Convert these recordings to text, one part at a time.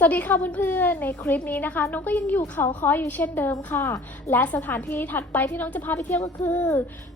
สวัสดีค่ะเพื่อนๆ ในคลิปนี้นะคะ น้องก็ยังอยู่เขาคออยู่เช่นเดิมค่ะ และสถานที่ถัดไปที่น้องจะพาไปเที่ยวก็คือ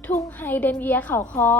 ทุ่งไฮเดนเยียเขาคอ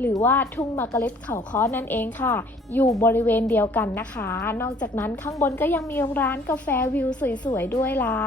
หรือว่าทุ่งมาการ์เล็ตเขาคอนั่นเองค่ะ อยู่บริเวณเดียวกันนะคะ นอกจากนั้นข้างบนก็ยังมีร้านกาแฟวิวสวยๆด้วยละ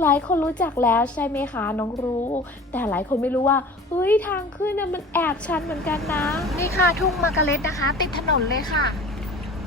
หลายคนรู้จักแล้วใช่ไหมคะน้องรู้ แต่หลายคนไม่รู้ว่าเฮ้ยทางขึ้นน่ะมันแอบชันเหมือนกันนะนี่ค่ะทุ่งมาการ์เล็ตนะคะ ติดถนนเลยค่ะ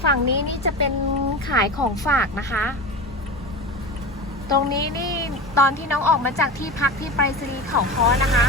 ฝั่งนี้นี่จะเป็นขายของฝากนะคะ ตรงนี้นี่ตอนที่น้องออกมาจากที่พักที่ไปรษณีย์เขาค้อนะคะ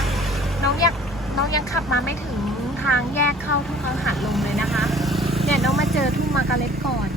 น้องอยากน้องยังขับมาไม่ถึงทางแยกเข้าทุ่งกังหันลมเลยนะคะ เนี่ยน้องมาเจอทุ่งมาการเล็ตก่อน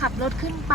ขับรถขึ้นไป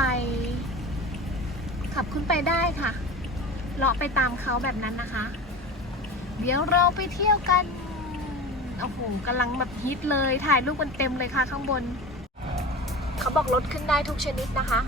ขับขึ้นไปได้ค่ะเลาะไปตามเขาแบบนั้นนะคะ เดี๋ยวเราไปเที่ยวกัน โอ้โหกำลังแบบฮิตเลย ถ่ายรูปกันเต็มเลยค่ะข้างบน เขาบอกรถขึ้นได้ทุกชนิดนะคะ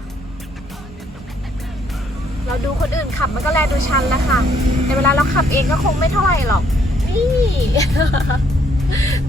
เราดูคนอื่นขับมันก็แลดูชันแล้วค่ะ แต่เวลาเราขับเองก็คงไม่เท่าไหร่หรอก นี่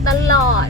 ตลอด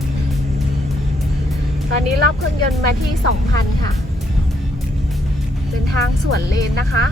ตอนนี้รอบเครื่องยนต์มาที่ 2,000 ค่ะ เป็นทางสวนเลนนะคะ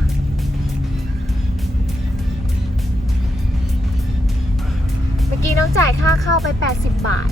เข้าไป 80 บาท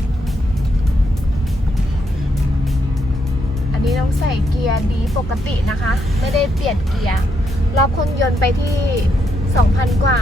อันนี้น้องใส่เกียร์ดีปกตินะคะ ไม่ได้เปลี่ยนเกียร์รอบครื่องยนต์ไปที่ 2,000 กว่า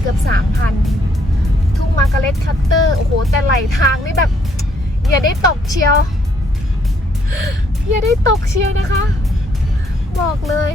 เกือบ 3,000 ทุ่งมาการ์เล็ตคัตเตอร์ โอ้โห แต่ไหลทางนี่แบบ อย่าได้ตกเชียว อย่าได้ตกเชียวนะคะ บอกเลย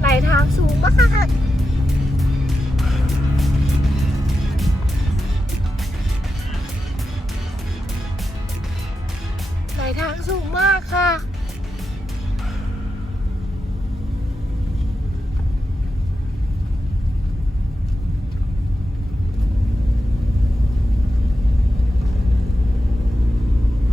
ไหลทางสูงมาก ไหลทางสูงมากค่ะ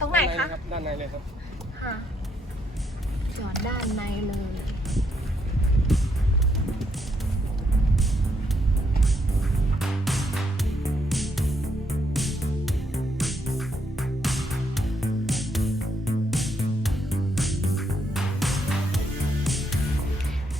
ตรงไหนคะรับด้านในเลยครับ ค่ะจอดด้านในเลย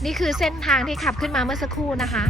นี่คือเส้นทางที่ขับขึ้นมาเมื่อสักครู่นะคะ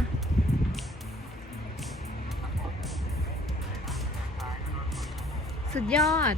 สุดยอด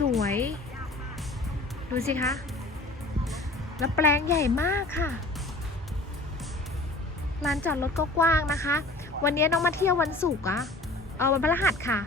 สวย ดูสิคะ แล้วแปลงใหญ่มากค่ะลานจอดรถก็กว้างนะคะ วันนี้น้องมาเที่ยววันศุกร์อะเออวันพฤหัสค่ะ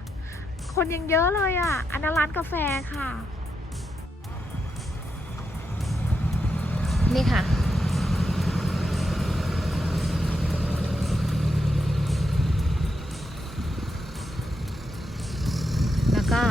คนยังเยอะเลยอะอันนั้นร้านกาแฟค่ะ นี่ค่ะ แล้วก็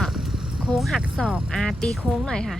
โค้งหักศอกอาตีโค้งหน่อยค่ะ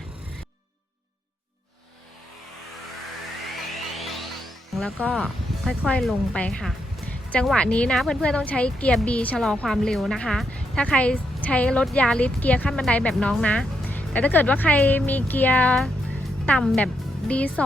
แล้วก็ค่อยๆลงไปค่ะ จังหวะนี้นะเพื่อนๆต้องใช้เกียร์ B ชะลอความเร็วนะคะ ถ้าใครใช้รถยาริสเกียร์ขั้นบันไดแบบน้องนะ แต่ถ้าเกิดว่าใครมีเกียร์ต่ำแบบ D2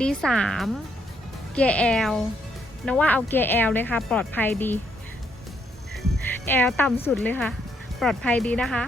D3 เกียร์ L นะว่าเอาเกียร์ L เลยค่ะ ปลอดภัยดี L ต่ำสุดเลยค่ะ ปลอดภัยดีนะคะ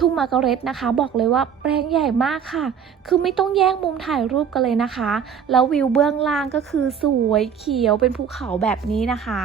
ทุ่งมาการ์เร็ตนะคะ บอกเลยว่าแปลงใหญ่มากค่ะ คือไม่ต้องแย่งมุมถ่ายรูปกันเลยนะคะ แล้ววิวเบื้องล่างก็คือสวยเขียวเป็นภูเขาแบบนี้นะคะ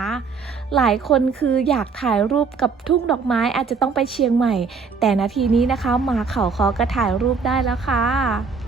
หลายคนคืออยากถ่ายรูปกับทุ่งดอกไม้อาจจะต้องไปเชียงใหม่ แต่นาทีนี้นะคะ มาเขาคอก็ถ่ายรูปได้แล้วค่ะ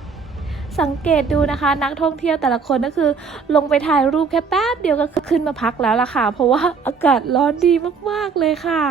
สังเกตดูนะคะ นักท่องเที่ยวแต่ละคนก็คือ ลงไปถ่ายรูปแค่แป๊บเดียวก็ขึ้นมาพักแล้วล่ะค่ะ เพราะว่าอากาศร้อนดีมากๆเลยค่ะ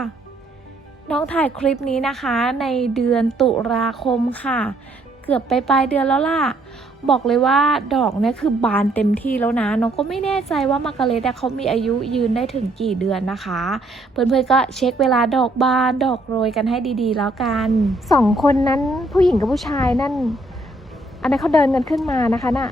น้องถ่ายคลิปนี้นะคะ ในเดือนตุลาคมค่ะ เกือบไปปลายเดือนแล้วล่ะ บอกเลยว่าดอกเนี่ยคือบานเต็มที่แล้วนะ น้องก็ไม่แน่ใจว่ามาการเล็ตเขามีอายุยืนได้ถึงกี่เดือนนะคะ เพื่อนๆก็เช็คเวลาดอกบานดอกโรยกันให้ดีๆ แล้วกันสองคนนั้นผู้หญิงกับผู้ชายนั่น อันนั้เขาเดินกันขึ้นมานะคะน่ะ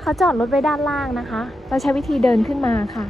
เขาจอดรถไว้ด้านล่างนะคะ เราใช้วิธีเดินขึ้นมาค่ะ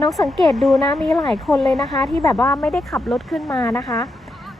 น้องสังเกตดูนะมีหลายคนเลยนะคะ ที่แบบว่าไม่ได้ขับรถขึ้นมานะคะ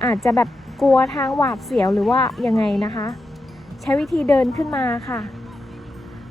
อาจจะแบบกลัวทางหวาดเสียวหรือว่ายังไงนะคะ ใช้วิธีเดินขึ้นมาค่ะ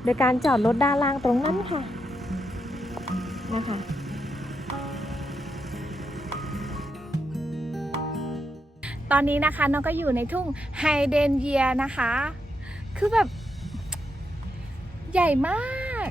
โดยการจอดรถด้านล่างตรงนั้นค่ะนะคะ ตอนนี้นะคะน้องก็อยู่ในทุ่งไฮเดนเยียนะคะ คือแบบ ใหญ่มาก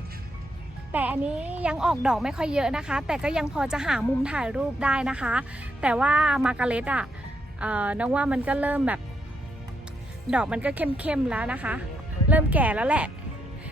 แต่อันนี้ยังออกดอกไม่ค่อยเยอะนะคะ แต่ก็ยังพอจะหามุมถ่ายรูปได้นะคะ แต่ว่ามาร์การเร็ตอะน้องว่ามันก็เริ่มแบบ ดอกมันก็เข้มๆแล้วนะคะ เริ่มแก่แล้วแหละ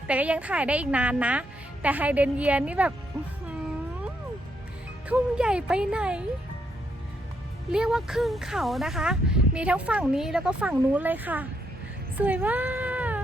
แต่ก็ยังถ่ายได้อีกนานนะ แต่ไฮเดนเยียนี่แบบทุ่งใหญ่ไปไหน เรียกว่าครึ่งเขานะคะ มีทั้งฝั่งนี้แล้วก็ฝั่งนู้นเลยค่ะ สวยมา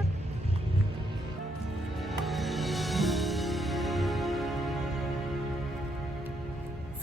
ก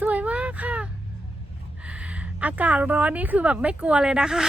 สวยมากค่ะ อากาศร้อนนี่คือแบบไม่กลัวเลยนะคะ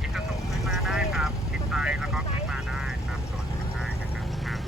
กินขนมขึ้นมาได้ครับกินไปแล้วก็ขึ้นมาได้ตามส่วนขึ้นได้นะครับครับ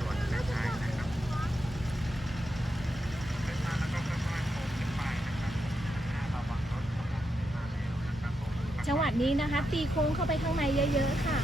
ส่วนขึ้นได้นะครับขึ้นมาแล้วก็ค่อยๆโค้งขึ้นไปนะครับหน้าระวังรถกำลังขึ้นมาแล้วนะครับผม จังห วัดนี้นะคะ ตีโค้งเข้าไปข้างในเยอะ ๆ ค่ะ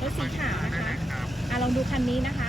รถสีขาวนะคะครับอะลองดูคันนี้นะคะ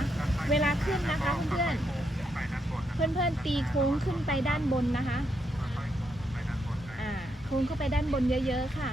เวลาขึ้นนะคะเพื่อนโค้งขึ้นไปด้านบนนะๆเพื่อนๆตีโค้งขึ้นไปด้านบนนะคะค่อยๆโค้งขึ้นไปด้านบนนะอ่าโค้งเข้าไปด้านบนเยอะ ๆ ค่ะ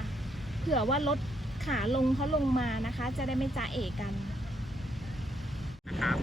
เผื่อว่ารถขาลงเขาลงมานะคะ จะได้ไม่จ้าเอะกันนะครับ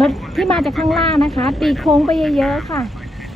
รถที่มาจากข้างล่างนะคะ ตีโค้งไปเยอะๆค่ะ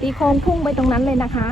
ตีโค้งพุ่งไปตรงนั้นเลยนะคะ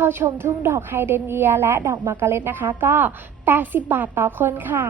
เข้าชมทุ่งดอกไฮเดรนเยีย และดอกมาการเร็ตนะคะ ก็ 80 บาทต่อคนค่ะ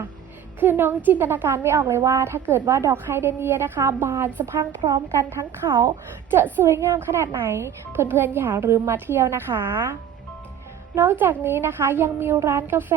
คือน้องจินตนาการไม่ออกเลยว่า ถ้าเกิดว่าดอกไฮเดรนเยียนะคะ บานสะพังพร้อมกันทั้งเขา จะสวยงามขนาดไหน เพื่อนๆอย่าลืมมาเที่ยวนะคะนอกจากนี้นะคะยังมีร้านกาแฟ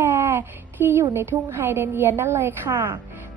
ที่อยู่ในทุ่งไฮเดรนเยียนั่นเลยค่ะ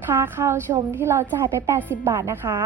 ค่าเข้าชมที่เราจ่ายไป 80 บาทนะคะ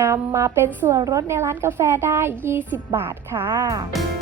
นำมาเป็นส่วนลดในร้านกาแฟได้ 20 บาทค่ะ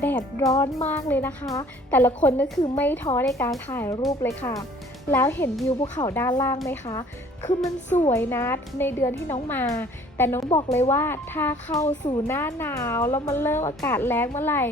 แดดร้อนมากเลยนะคะ แต่ละคนก็คือไม่ท้อในการถ่ายรูปเลยค่ะ แล้วเห็นวิวภูเขาด้านล่างไหมคะ คือมันสวยนะในเดือนที่น้องมา แต่น้องบอกเลยว่าถ้าเข้าสู่หน้าหนาวแล้วมันเริ่มอากาศแรงเมื่อไหร่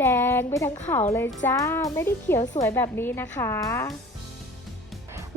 แดงไปทั้งเขาเลยจ้า ไม่ได้เขียวสวยแบบนี้นะคะ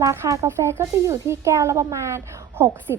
ราคากาแฟก็จะอยู่ที่แก้วละประมาณ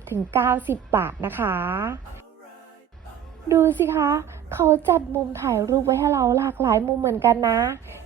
60-90 บาทนะคะ ดูสิคะ เขาจัดมุมถ่ายรูปไว้ให้เราหลากหลายมุมเหมือนกันนะ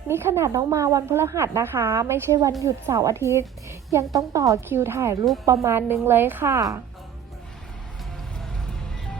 นี่ขนาดน้องมาวันพฤหัสนะคะ ไม่ใช่วันหยุดเสาร์อาทิตย์ ยังต้องต่อคิวถ่ายรูปประมาณนึงเลยค่ะ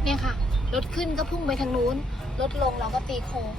เนี่ยค่ะ รถขึ้นก็พุ่งไปทางนู้น รถลงเราก็ตีโค้ง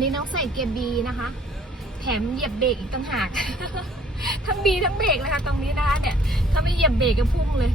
นนี้น้องใส่เกียร์บีนะคะ แถมเหยียบเบรกอีกต่างหาก ทั้งบีทั้งเบรกเลยค่ะตรงนี้นะคะเนี่ย ถ้าไม่เหยียบเบรกก็พุ่งเลย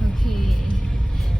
โอเค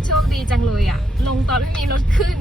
โชคดีจังเลยอะลงตอนไม่มีรถขึ้น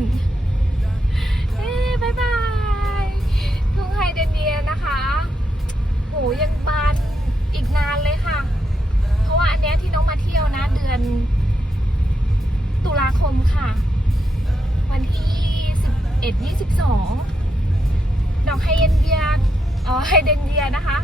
เอ้บายบายทุ่งไฮเดรนเนียนะคะโหยังบานอีกนานเลยค่ะ เพราะว่าอันเนี้ยที่น้องมาเที่ยวนะเดือน ตุลาคมค่ะ 22ดอกไฮเดรนเยียอ๋อไฮเดรนเยียนะคะ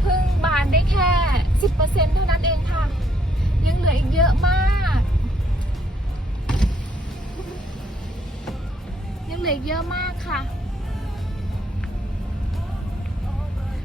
เพิ่งบานได้แค่ 10%เท่านั้นเองค่ะ ยังเหลืออีกเยอะมาก ยังเหลืออีกเยอะมากค่ะ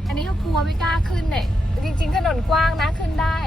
อันนี้เขากลัวไม่กล้าขึ้นเนี่ยจริงๆถนนกว้างนะขึ้นได้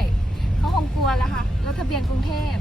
เขาคงกลัวแล้วค่ะรถทะเบียนกรุงเทพ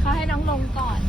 เขาให้น้องลงก่อน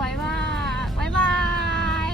วยมากบายบาย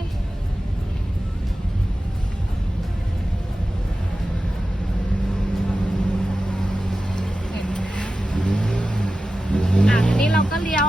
อะทีนี้เราก็เลี้ยว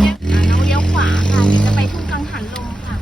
เนี่ยอะเราเลี้ยวขวาค่ะเดี๋ยวจะไปทุ่งกังหันลมค่ะ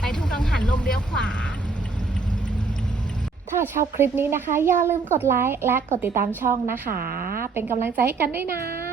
ไปทุ่งกังหันลมเลี้ยวขวา ถ้าชอบคลิปนี้นะคะ อย่าลืมกดไลค์และกดติดตามช่องนะคะ เป็นกำลังใจให้กันด้วยนะ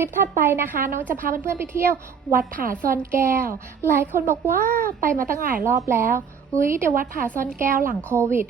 ลิปถัดไปนะคะ น้องจะพาเพื่อนๆไปเที่ยว วัดผาซอนแก้ว หลายคนบอกว่าไปมาตั้งหลายรอบแล้วอุ้ยเดี๋ยววัดผาซอนแก้วหลังโควิด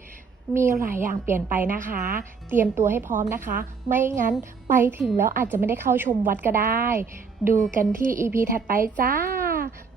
มีหลายอย่างเปลี่ยนไปนะคะ เตรียมตัวให้พร้อมนะคะ ไม่งั้นไปถึงแล้วอาจจะไม่ได้เข้าชมวัดก็ได้ ดูกันที่ EP ถัดไปจ้า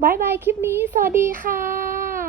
บายบายคลิปนี้ สวัสดีค่ะ